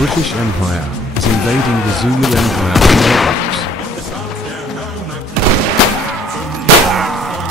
British Empire is invading the Zulu Empire on Roblox.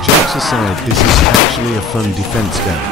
Jokes aside, this is actually a fun defense game.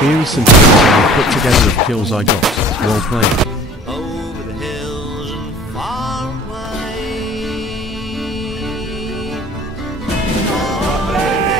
Here is some tips I put together of kills I got while playing. over the hills and far away.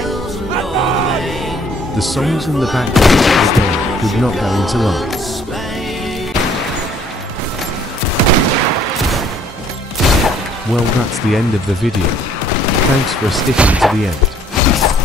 Hills and away. The songs in the background of the game would not go into line. Well that's the end of the video. Thanks for sticking to the end.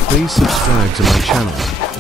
Please subscribe to my channel,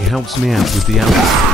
it helps me out with the algorithm.